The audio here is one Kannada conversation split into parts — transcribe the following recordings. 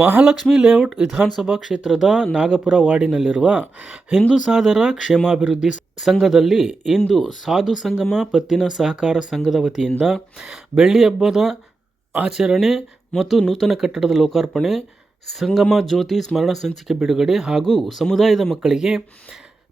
ಮಹಾಲಕ್ಷ್ಮಿ ಲೇಔಟ್ ವಿಧಾನಸಭಾ ಕ್ಷೇತ್ರದ ನಾಗಪುರ ವಾರ್ಡಿನಲ್ಲಿರುವ ಹಿಂದೂ ಸಾಧರ ಕ್ಷೇಮಾಭಿವೃದ್ಧಿ ಸಂಘದಲ್ಲಿ ಇಂದು ಸಾಧು ಸಂಗಮ ಪತ್ತಿನ ಸಹಕಾರ ಸಂಘದ ವತಿಯಿಂದ ಬೆಳ್ಳಿ ಹಬ್ಬದ ಆಚರಣೆ ಮತ್ತು ನೂತನ ಕಟ್ಟಡದ ಲೋಕಾರ್ಪಣೆ, ಸಂಗಮ ಜ್ಯೋತಿ ಸ್ಮರಣ ಸಂಚಿಕೆ ಬಿಡುಗಡೆ ಹಾಗೂ ಸಮುದಾಯದ ಮಕ್ಕಳಿಗೆ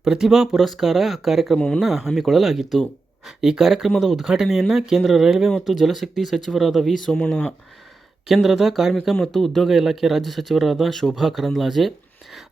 ಪ್ರತಿಭಾ ಪುರಸ್ಕಾರ ಕಾರ್ಯಕ್ರಮವನ್ನು ಹಮ್ಮಿಕೊಳ್ಳಲಾಗಿತ್ತು. ಈ ಕಾರ್ಯಕ್ರಮದ ಉದ್ಘಾಟನೆಯನ್ನು ಕೇಂದ್ರ ರೈಲ್ವೆ ಮತ್ತು ಜಲಶಕ್ತಿ ಸಚಿವರಾದ ವಿ ಸೋಮಣ್ಣ ಕೇಂದ್ರದ ಕಾರ್ಮಿಕ ಮತ್ತು ಉದ್ಯೋಗ ಇಲಾಖೆ ರಾಜ್ಯ ಸಚಿವರಾದ ಶೋಭಾ ಕರಂದ್ಲಾಜೆ,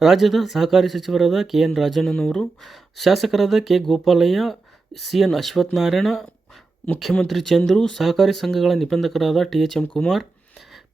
ರಾಜ್ಯದ ಸಹಕಾರಿ ಸಚಿವರಾದ ಕೆ ಎನ್ ರಾಜಣ್ಣನವರು, ಶಾಸಕರಾದ K Gopalaiah C N Ashwathnarayan, ಮುಖ್ಯಮಂತ್ರಿ ಚಂದ್ರು, ಸಹಕಾರಿ ಸಂಘಗಳ ನಿಬಂಧಕರಾದ ಟಿ ಎಚ್ ಎಂ ಕುಮಾರ್,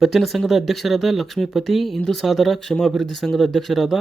ಪತ್ತಿನ ಸಂಘದ ಅಧ್ಯಕ್ಷರಾದ ಲಕ್ಷ್ಮೀಪತಿ ಹಿಂದೂ ಸಾಧರ ಕ್ಷೇಮಾಭಿವೃದ್ಧಿ ಸಂಘದ ಅಧ್ಯಕ್ಷರಾದ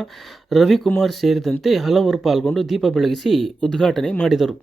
ರವಿಕುಮಾರ್ ಸೇರಿದಂತೆ ಹಲವರು ಪಾಲ್ಗೊಂಡು ದೀಪ ಬೆಳಗಿಸಿ ಉದ್ಘಾಟನೆ ಮಾಡಿದರು.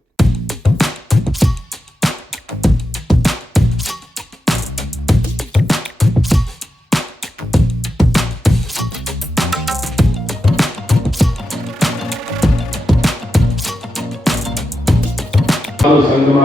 ನಾನು ಸಂಗಮ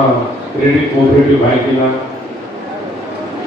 ಕ್ರೆಡಿಟ್ ಕೋಆಪರೇಟಿವ್ ಬ್ಯಾಂಕಿನ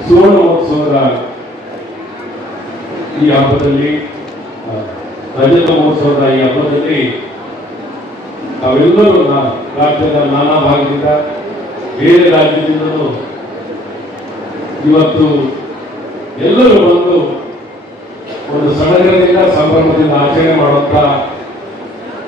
ಸುವರ್ಣ ಮಹೋತ್ಸವದ ಈ ಹಬ್ಬದಲ್ಲಿ ರಜತ ಮಹೋತ್ಸವದ ಈ ಹಬ್ಬದಲ್ಲಿ ತಾವೆಲ್ಲರೂ ರಾಜ್ಯದ ನಾನಾ ಭಾಗದಿಂದ ಬೇರೆ ರಾಜ್ಯದಿಂದಲೂ ಇವತ್ತು ಎಲ್ಲರೂ ಬಂದು ಒಂದು ಸಡಗರದಿಂದ ಸಂಭ್ರಮದಿಂದ ಆಚರಣೆ ಮಾಡುತ್ತಾ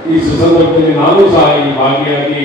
ಈ ಸುಸಂದರ್ಭದಲ್ಲಿ ನಾನು ಸಹ ಈ ಭಾಗಿಯಾಗಿ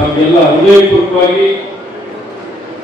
ತಮಗೆಲ್ಲ ಹೃದಯಪೂರ್ವಕವಾಗಿ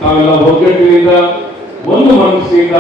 ತಾವೆಲ್ಲ ಒಗ್ಗಟ್ಟಿನಿಂದ ಒಂದು ಮನಸ್ಸಿನಿಂದ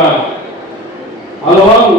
ಹಲವಾರು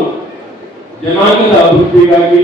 ಜನಾಂಗದ ಅಭಿವೃದ್ಧಿಗಾಗಿ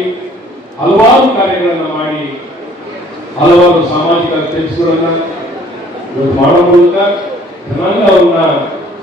ಹಲವಾರು ಕಾರ್ಯಗಳನ್ನು ಮಾಡಿ, ಹಲವಾರು ಸಾಮಾಜಿಕ ಕೆಲಸಗಳನ್ನು ಮಾಡೋ ಮೂಲಕ ಜನಾಂಗವನ್ನ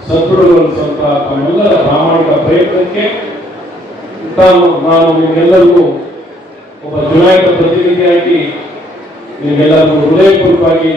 ಸದೃಢಗೊಳಿಸುವಂತ ತಮ್ಮೆಲ್ಲರ ಪ್ರಾಮಾಣಿಕ ಪ್ರಯತ್ನಕ್ಕೆ ತಾನು ನಾನು ನಿಮ್ಮೆಲ್ಲರಿಗೂ ಒಬ್ಬ ಚುನಾಯಿತ ಪ್ರತಿನಿಧಿಯಾಗಿ ನಿಮ್ಮೆಲ್ಲರಿಗೂ ಹೃದಯಪೂರ್ವಕವಾಗಿ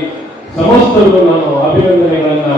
ಸಮಸ್ತರಿಗೂ ನಾನು ಅಭಿನಂದನೆಗಳನ್ನು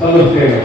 ಸಲ್ಲಿಸ್ತೇನೆ.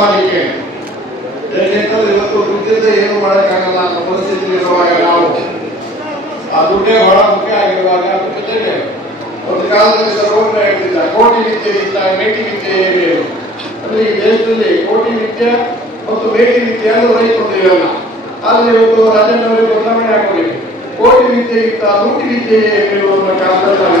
ಆದ್ರೆ ಒಂದು ರಾಜಣ್ಣವರಿಗೆ ಬದಲಾವಣೆ ಆಗಬೇಕು. ಕೋಟಿ ವಿದ್ಯೆಗಿಂತ ಲೂಟಿ ವಿದ್ಯೆ ಅನ್ನೋ ಕಾಲದಲ್ಲಿ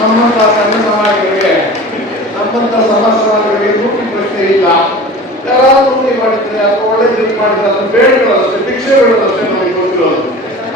ನಮ್ಮಂತ ಸಣ್ಣ ಸಮಾಜಗಳಿಗೆ ನಮ್ಮಂತ ಸಮಾಜ ಸಮಾಜಗಳಿಗೆ ಲೂಟಿ ಪ್ರಶ್ನೆ ಇಲ್ಲ. ಯಾರಾದ್ರೂ ಮಾಡಿದ್ರೆ ಅಥವಾ ಒಳ್ಳೆ ರೀತಿ ಮಾಡಿದ್ರೆ ಅದನ್ನು ಭಿಕ್ಷೆ ಬೇಡದಷ್ಟೇ ನಮಗೆ ಗೊತ್ತಿರೋದು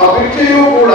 ಆ ಭಿಕ್ಷೆಯೂ ಕೂಡ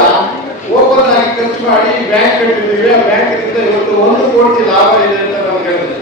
ಓಪನ್ ಆಗಿ ಖರ್ಚು ಮಾಡಿ ಬ್ಯಾಂಕ್ ಕಟ್ಟಿದ್ದೀವಿ. ಆ ಬ್ಯಾಂಕಿನಿಂದ ಇವತ್ತು ಒಂದು ಕೋಟಿ ಲಾಭ ಇದೆ ಅಂತ ನಮ್ಗೆ ಹೇಳಿದೆ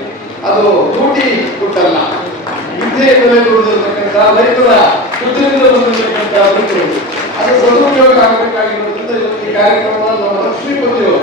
ಅದು ಲೂಟಿ ಕೊಟ್ಟಲ್ಲ ವಿದ್ಯೆ ಬೆಲೆ ದುಡಿದಿರ್ತಕ್ಕಂಥ ರೈತರ ದುಡ್ಡಿನಿಂದ ಬಂದಿರತಕ್ಕಂಥ ದುಡ್ಡು ಅದು ಸದುಪಯೋಗ ಆಗಬೇಕಾಗಿರೋದ್ರಿಂದ ಇವತ್ತು ಈ ಕಾರ್ಯಕ್ರಮವನ್ನು ನಮ್ಮ ಲಕ್ಷ್ಮೀಪತಿಯವರು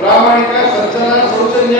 ಪ್ರಾಮಾಣಿಕ ಸಜ್ಜನ ಸೌಜನ್ಯ,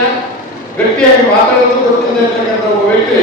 ಗಟ್ಟಿಯಾಗಿ ಮಾತಾಡೋದು ಗೊತ್ತಿದೆ ಅಂತಕ್ಕಂಥ ಒಬ್ಬ ವ್ಯಕ್ತಿ.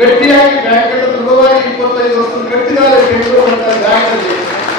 ಗಟ್ಟಿಯಾಗಿ ಬ್ಯಾಂಕ್ ದೃಢವಾಗಿ ಇಪ್ಪತ್ತೈದು ವರ್ಷ ಕಟ್ಟಿದ್ದಾರೆ, ಬೆಂಗಳೂರು ಅಂತ ಜಾಗದಲ್ಲಿ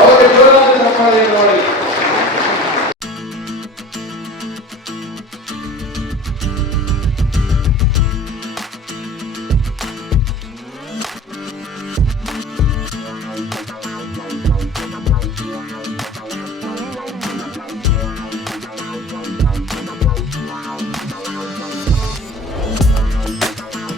ಅವರಿಗೆ ಜೋರಾದ ಚಪ್ಪಾಳೆಯನ್ನು ಮಾಡಿ.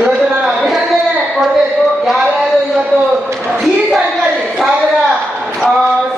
ಇವತ್ತು ನಾನು ಅಭಿನಂದನೆ ಕೊಡಬೇಕು. ಯಾರ್ಯಾರು ಇವತ್ತು ಈ ಸರ್ಕಾರಿ ಸಾಗರ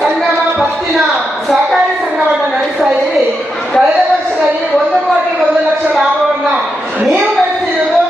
ಸಂಗಮ ಪತ್ತಿನ ಸಹಕಾರಿ ಸಂಘವನ್ನ ನಡೆಸ್ತಾ ಇದ್ದೀವಿ ಕಳೆದ ವರ್ಷದಲ್ಲಿ ಒಂದು ಕೋಟಿ, ಒಂದು ಲಕ್ಷ ಲಾಭವನ್ನ ನೀವು ಗಳಿಸಿರುವುದು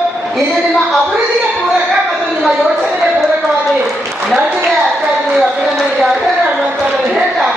ಇದು ನಿಮ್ಮ ಅಭಿವೃದ್ಧಿಗೆ ಪೂರಕ ಮತ್ತು ನಿಮ್ಮ ಯೋಚನೆಗೆ ಪೂರಕವಾಗಿ ನಡೆದಿದೆ ಅದಕ್ಕಾಗಿ ನೀವು ಅಭಿನಂದನೆಗೆ ಅರ್ಹರು ಅನ್ನುವಂಥದ್ದನ್ನು ಹೇಳ್ತಾ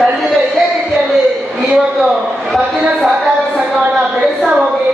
ಖಂಡಿತ ಇದೇ ರೀತಿಯಲ್ಲಿ ಇವತ್ತು ಪತ್ತಿನ ಸಹಕಾರ ಸಂಘವನ್ನ ಬೆಳೆಸ್ತಾ ಹೋಗಿ.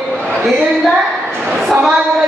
ಇದರಿಂದ ಸಮಾಜದ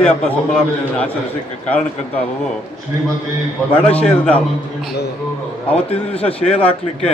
ಬೆಳ್ಳಿ ಹಬ್ಬ ಸಂಭ್ರಮದಲ್ಲಿ ಆಚರಿಸಲಿಕ್ಕೆ ಕಾರಣಕ್ಕಂತಾದವರು ಶ್ರೀಮತಿ ಬಡ ಷೇರುದಾರ ಅವತ್ತಿನ ದಿವಸ ಶೇರ್ ಹಾಕ್ಲಿಕ್ಕೆ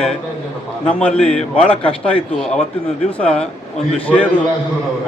ನಮ್ಮಲ್ಲಿ ಭಾಳ ಕಷ್ಟ ಇತ್ತು. ಅವತ್ತಿನ ದಿವಸ ಒಂದು ಶೇರು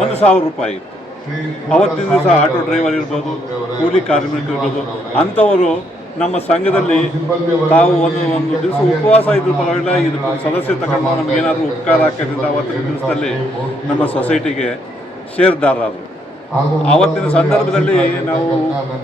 ಒಂದು ಸಾವಿರ ರೂಪಾಯಿ ಇತ್ತು. ಅವತ್ತಿನ ದಿವಸ ಆಟೋ ಡ್ರೈವರ್ ಇರ್ಬೋದು ಕೂಲಿ ಕಾರ್ಮಿಕರು ಇರ್ಬೋದು ಅಂಥವರು ನಮ್ಮ ಸಂಘದಲ್ಲಿ ತಾವು ಒಂದು ಒಂದು ದಿವಸ ಉಪವಾಸ ಇದ್ರೂ ಪರವಾಗಿಲ್ಲ ಇದು ಸದಸ್ಯ ತಗೊಂಡು ನಮಗೇನಾದರೂ ಉಪಕಾರ ಆಗ್ತದೆ ಅವತ್ತಿನ ದಿವಸದಲ್ಲಿ ನಮ್ಮ ಸೊಸೈಟಿಗೆ ಷೇರ್ದಾರರು ಆವತ್ತಿನ ಸಂದರ್ಭದಲ್ಲಿ ನಾವು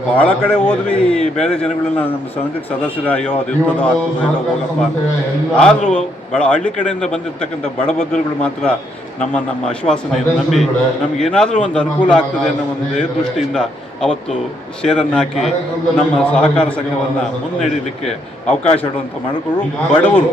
ಬಹಳ ಕಡೆ ಹೋದ್ವಿ. ಬೇರೆ ಜನಗಳನ್ನ ನಮ್ಮ ಸಂಘಕ್ಕೆ ಸದಸ್ಯರ ಅಯ್ಯೋ ಅದು ಇರ್ತದೋ ಆಗ್ತದೋ ಹೋಗಪ್ಪ ಆದರೂ ಬಡ ಹಳ್ಳಿ ಕಡೆಯಿಂದ ಬಂದಿರತಕ್ಕಂಥ ಬಡಬದ್ರಗಳು ಮಾತ್ರ ನಮ್ಮ ನಮ್ಮ ಆಶ್ವಾಸನೆಯನ್ನು ನಂಬಿ ನಮಗೇನಾದರೂ ಒಂದು ಅನುಕೂಲ ಆಗ್ತದೆ ಅನ್ನೋ ಒಂದು ದೃಷ್ಟಿಯಿಂದ ಅವತ್ತು ಷೇರನ್ನು ಹಾಕಿ ನಮ್ಮ ಸಹಕಾರ ಸಂಘವನ್ನು ಮುನ್ನಡೆಯಲಿಕ್ಕೆ ಅವಕಾಶ ಇಡುವಂಥ ಮಾಡಿಕೊಂಡು. ಬಡವರು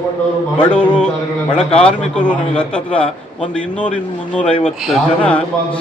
ಬಡವರು ಬಡ ಕಾರ್ಮಿಕರು ನಮಗೆ ಹತ್ತತ್ರ ಒಂದು ಇನ್ನೂರಿಂದ ಮುನ್ನೂರೈವತ್ತು ಜನ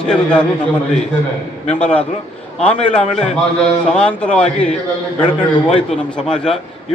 ಷೇರುದಾರರು ನಮ್ಮಲ್ಲಿ ಮೆಂಬರ್ ಆದರು. ಆಮೇಲೆ ಆಮೇಲೆ ಸಮಾಂತರವಾಗಿ ಬೆಳ್ಕೊಂಡು ಹೋಯಿತು ನಮ್ಮ ಸಮಾಜ.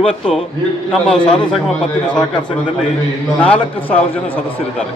ಇವತ್ತು ನಮ್ಮ ಸಾಧು ಸಂಗಮ ಸಹಕಾರ ಸಂಘದಲ್ಲಿ ನಾಲ್ಕು ಸಾವಿರ ಜನ ಸದಸ್ಯರಿದ್ದಾರೆ.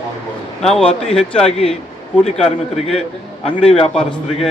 ನಾವು ಅತಿ ಹೆಚ್ಚಾಗಿ ಕೂಲಿ ಕಾರ್ಮಿಕರಿಗೆ ಅಂಗಡಿ ವ್ಯಾಪಾರಸ್ಥರಿಗೆ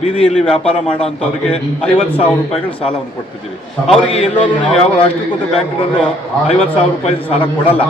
ಬೀದಿಯಲ್ಲಿ ವ್ಯಾಪಾರ ಮಾಡೋ ಅಂಥವ್ರಿಗೆ ಐವತ್ತು ಸಾವಿರ ರೂಪಾಯಿಗಳು ಸಾಲವನ್ನು ಕೊಡ್ತಿದ್ದೀವಿ. ಅವರಿಗೆ ಎಲ್ಲೋದ್ರೂ ನೀವು ಯಾವ ರಾಷ್ಟ್ರೀಕೃತ ಬ್ಯಾಂಕ್ಗಳಲ್ಲೂ ಐವತ್ತು ಸಾವಿರ ರೂಪಾಯಿ ಸಾಲ ಕೊಡಲ್ಲ.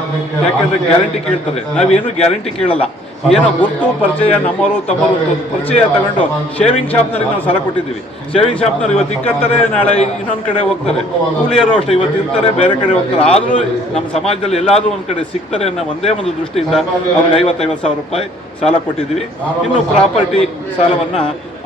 ಯಾಕೆಂದರೆ ಗ್ಯಾರಂಟಿ ಕೇಳ್ತಾರೆ. ನಾವೇನು ಗ್ಯಾರಂಟಿ ಕೇಳಲ್ಲ. ಏನೋ ಗುರ್ತು, ಪರಿಚಯ ನಮ್ಮವರು ತಮ್ಮರು ಪರಿಚಯ ತಗೊಂಡು ಶೇವಿಂಗ್ ಶಾಪ್ನವ್ರಿಗೆ ನಾವು ಸಾಲ ಕೊಟ್ಟಿದ್ದೀವಿ. ಶೇವಿಂಗ್ ಶಾಪ್ನವ್ರು ಇವತ್ತು ಇಕ್ಕತ್ತಾರೆ ನಾಳೆ ಇನ್ನೊಂದು ಕಡೆ ಹೋಗ್ತಾರೆ. ಕೂಲಿಯರು ಅಷ್ಟೇ, ಇವತ್ತು ಇರ್ತಾರೆ, ಬೇರೆ ಕಡೆ ಹೋಗ್ತಾರೆ. ಆದರೂ ನಮ್ಮ ಸಮಾಜದಲ್ಲಿ ಎಲ್ಲಾದರೂ ಒಂದು ಕಡೆ ಸಿಗ್ತಾರೆ ಅನ್ನೋ ಒಂದೇ ಒಂದು ದೃಷ್ಟಿಯಿಂದ ಅವ್ರಿಗೆ ಐವತ್ತೈವತ್ತು ಸಾವಿರ ರೂಪಾಯಿ ಸಾಲ ಕೊಟ್ಟಿದ್ದೀವಿ. ಇನ್ನು ಪ್ರಾಪರ್ಟಿ ಸಾಲವನ್ನು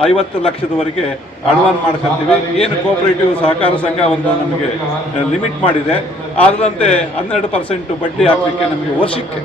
ಐವತ್ತು ಲಕ್ಷದವರೆಗೆ ಅಡ್ವಾನ್ ಮಾಡ್ಕೊಂತೀವಿ. ಏನು ಕೋಆಪರೇಟಿವ್ ಸಹಕಾರ ಸಂಘ ಒಂದು ನಮಗೆ ಲಿಮಿಟ್ ಮಾಡಿದೆ. ಅದರಂತೆ ಹನ್ನೆರಡು ಪರ್ಸೆಂಟ್ ಬಡ್ಡಿ ಹಾಕಲಿಕ್ಕೆ ನಮಗೆ ವರ್ಷಕ್ಕೆ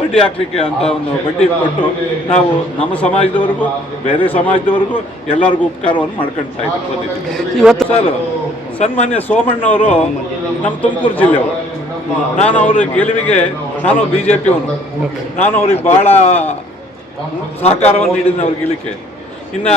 ಬಡ್ಡಿ ಹಾಕಲಿಕ್ಕೆ ಅಂತ ಒಂದು ಬಡ್ಡಿ ಕೊಟ್ಟು ನಾವು ನಮ್ಮ ಸಮಾಜದವರೆಗೂ ಬೇರೆ ಸಮಾಜದವರೆಗೂ ಎಲ್ಲರಿಗೂ ಉಪಕಾರವನ್ನು ಮಾಡ್ಕೊಳ್ತಾ ಇದ್ದೀವಿ ಇವತ್ತು ಸರ್ ಸನ್ಮಾನ್ಯ ಸೋಮಣ್ಣವರು ನಮ್ಮ ತುಮಕೂರು ಜಿಲ್ಲೆಯವರು. ನಾನು ಅವ್ರ ಗೆಲುವಿಗೆ ನಾನು ಬಿ ಜೆ ಪಿಯವನು ನಾನು ಅವ್ರಿಗೆ ಭಾಳ ಸಹಕಾರವನ್ನು ನೀಡಿದ್ದೀನಿ ಅವ್ರಿಗೆ ಗೆಲ್ಲಕ್ಕೆ ಇನ್ನು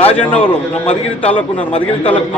ರಾಜಣ್ಣವರು, ನಮ್ಮ ಮಧುಗಿರಿ ತಾಲೂಕು, ನಾನು ಮಧುಗಿರಿ ತಾಲೂಕು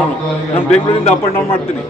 ನಾನು ಬೆಂಗಳೂರಿಂದ ಅಪ್ ಆ್ಯಂಡ್ ಡೌನ್ ಮಾಡ್ತೀನಿ.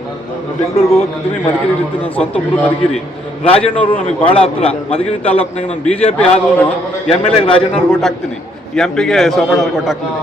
ಬೆಂಗಳೂರಿಗೆ ಹೋಗ್ತಿದ್ದೀನಿ, ಮಧುಗಿರಿ ಇರ್ತೀನಿ ನನ್ನ ಸ್ವಂತ ಊರು ಮಧುಗಿರಿ. ರಾಜಣ್ಣವರು ನಮಗೆ ಭಾಳ ಹತ್ರ. ಮಧುಗಿರಿ ತಾಲೂಕ್ನಾಗ ನಾನು ಬಿ ಜೆ ಪಿ ಆದ್ರೂ ಎಂ ಎಲ್ ಎಗೆ ರಾಜಣ್ಣವ್ರಿಗೆ ಓಟ್ ಹಾಕ್ತೀನಿ. ಎಂ ಪಿಗೆ ಸೋಮಣ್ಣವ್ರಿಗೆ ಓಟ್ ಹಾಕ್ತೀನಿ.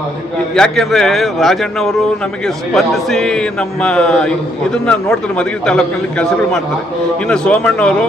ಯಾಕೆಂದರೆ ರಾಜಣ್ಣವರು ನಮಗೆ ಸ್ಪಂದಿಸಿ ನಮ್ಮ ಇದನ್ನ ನೋಡ್ತಾರೆ, ಮಧುಗಿರಿ ತಾಲೂಕಿನಲ್ಲಿ ಕೆಲಸಗಳು ಮಾಡ್ತಾರೆ. ಇನ್ನು ಸೋಮಣ್ಣವರು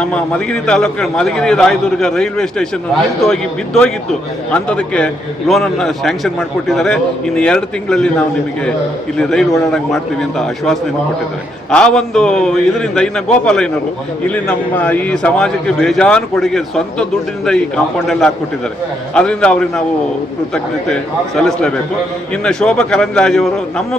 ನಮ್ಮ ಮಧುಗಿರಿ ತಾಲೂಕು, ಮಧುಗಿರಿ ರಾಯದುರ್ಗ ರೈಲ್ವೆ ಸ್ಟೇಷನ್ ನಿಂತೋಗಿ ಬಿದ್ದೋಗಿತ್ತು ಅಂಥದಕ್ಕೆ ಲೋನನ್ನು ಸ್ಯಾಂಕ್ಷನ್ ಮಾಡಿಕೊಟ್ಟಿದ್ದಾರೆ. ಇನ್ನು ಎರಡು ತಿಂಗಳಲ್ಲಿ ನಾವು ನಿಮಗೆ ಇಲ್ಲಿ ರೈಲು ಓಡಾಡಂಗೆ ಮಾಡ್ತೀವಿ ಅಂತ ಆಶ್ವಾಸನೆಯನ್ನು ಕೊಟ್ಟಿದ್ದಾರೆ. ಆ ಒಂದು ಇದರಿಂದ ಇನ್ನು ಗೋಪಾಲಯ್ಯನವರು ಇಲ್ಲಿ ನಮ್ಮ ಈ ಸಮಾಜಕ್ಕೆ ಬೇಜಾನು ಕೊಡುಗೆ ಸ್ವಂತ ದುಡ್ಡಿನಿಂದ ಈ ಕಾಂಪೌಂಡ್ ಎಲ್ಲ ಹಾಕ್ಕೊಟ್ಟಿದ್ದಾರೆ. ಅದರಿಂದ ಅವ್ರಿಗೆ ನಾವು ಕೃತಜ್ಞತೆ ಸಲ್ಲಿಸಲೇಬೇಕು. ಇನ್ನು ಶೋಭಾ ಕರಂದ್ಲಾಜೆಯವರು ನಮ್ಮ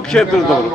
ಕ್ಷೇತ್ರದವರು,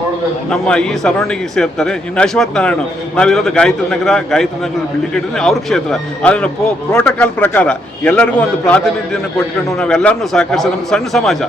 ನಮ್ಮ ಈ ಸರೌಂಡಿಂಗಿಗೆ ಸೇರ್ತಾರೆ. ಇನ್ನು ಅಶ್ವಥ್ ನಾರಾಯಣ ನಾವಿರೋದು ಗಾಯತ್ರಿ ನಗರ ಗಾಯತ್ರಿ ನಗರ ಕಟ್ಟಿದ್ರೆ ಅವ್ರ ಕ್ಷೇತ್ರ. ಅದನ್ನು ಪ್ರೋಟೋಕಾಲ್ ಪ್ರಕಾರ ಎಲ್ಲರಿಗೂ ಒಂದು ಪ್ರಾತಿನಿಧ್ಯನ ಕೊಟ್ಕೊಂಡು ನಾವೆಲ್ಲರನ್ನೂ ಸಹಕರಿಸಿ, ನಮ್ಮ ಸಣ್ಣ ಸಮಾಜ.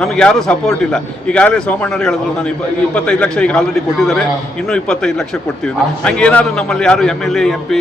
ನಮಗೆ ಯಾರು ಸಪೋರ್ಟ್ ಇಲ್ಲ. ಈಗಾಗಲೇ ಸೋಮಣ್ಣರು ಹೇಳಿದ್ರು, ನಾನು ಇಪ್ಪ ಇಪ್ಪತ್ತೈದು ಲಕ್ಷ ಈಗ ಆಲ್ರೆಡಿ ಕೊಟ್ಟಿದ್ದಾರೆ. ಇನ್ನೂ ಇಪ್ಪತ್ತೈದು ಲಕ್ಷ ಕೊಡ್ತೀವಿ. ಹಂಗೆ ಏನಾದರೂ ನಮ್ಮಲ್ಲಿ ಯಾರು M L A M P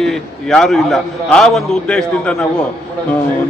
ಯಾರೂ ಇಲ್ಲ. ಆ ಒಂದು ಉದ್ದೇಶದಿಂದ ನಾವು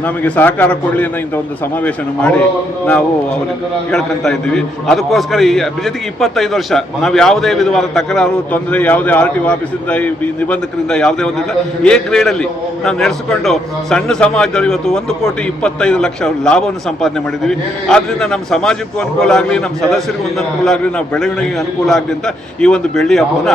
ನಮಗೆ ಸಹಕಾರ ಕೊಡಲಿ ಅನ್ನೋ ಇಂಥ ಒಂದು ಸಮಾವೇಶನ ಮಾಡಿ ನಾವು ಅವ್ರಿಗೆ ಕೇಳ್ಕೊಂತ ಇದ್ದೀವಿ. ಅದಕ್ಕೋಸ್ಕರ ಈ ಜೊತೆಗೆ ಇಪ್ಪತ್ತೈದು ವರ್ಷ. ನಾವು ಯಾವುದೇ ವಿಧವಾದ ತಕರಾರು, ತೊಂದರೆ, ಯಾವುದೇ ಆರ್ ಟಿ ಆಫೀಸಿಂದ ಈ ನಿಬಂಧಕರಿಂದ ಯಾವುದೇ ಒಂದಿಲ್ಲ ಎ ಗ್ರೇಡಲ್ಲಿ ನಾವು ನಡೆಸಿಕೊಂಡು ಸಣ್ಣ ಸಮಾಜದಲ್ಲಿ ಇವತ್ತು ಒಂದು ಕೋಟಿ ಇಪ್ಪತ್ತೈದು ಲಕ್ಷ ಲಾಭವನ್ನು ಸಂಪಾದನೆ ಮಾಡಿದ್ದೀವಿ. ಆದ್ದರಿಂದ ನಮ್ಮ ಸಮಾಜಕ್ಕೂ ಅನುಕೂಲ ಆಗಲಿ ನಮ್ಮ ಸದಸ್ಯರಿಗೂ ಒಂದು ಅನುಕೂಲ ಆಗಲಿ ನಾವು ಬೆಳವಣಿಗೆಗೆ ಅನುಕೂಲ ಆಗಲಿ ಅಂತ ಈ ಒಂದು ಬೆಳ್ಳಿ ಹಬ್ಬವನ್ನು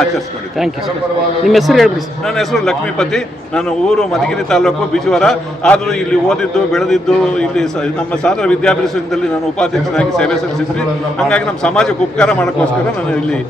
ಆಚರಿಸ್ಕೊಂಡಿದ್ದೀವಿ ಥ್ಯಾಂಕ್ ಯು ನಿಮ್ಮ ಹೆಸರು ಹೇಳ್ಬಿಡಿ ನನ್ನ ಹೆಸರು ಲಕ್ಷ್ಮೀಪತಿ. ನಾನು ಊರು ಮಧುಗಿರಿ ತಾಲೂಕು ಬಿಜುವರ ಆದರೂ ಇಲ್ಲಿ ಓದಿದ್ದು ಬೆಳೆದಿದ್ದು ಇಲ್ಲಿ ನಮ್ಮ ಸಾಧನ ವಿದ್ಯಾಭ್ಯಾಸ ಸಂಘದಲ್ಲಿ ನಾನು ಉಪಾಧ್ಯಕ್ಷನಾಗಿ ಸೇವೆ ಸಲ್ಲಿಸಿದ್ದೀನಿ ಹಾಗಾಗಿ ನಮ್ಮ ಸಮಾಜಕ್ಕೆ ಉಪಕಾರ ಮಾಡೋಕ್ಕೋಸ್ಕರ ನಾನು ಇಲ್ಲಿ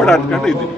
ಓಡಾಡ್ಕೊಂಡು ಇದ್ದೀನಿ.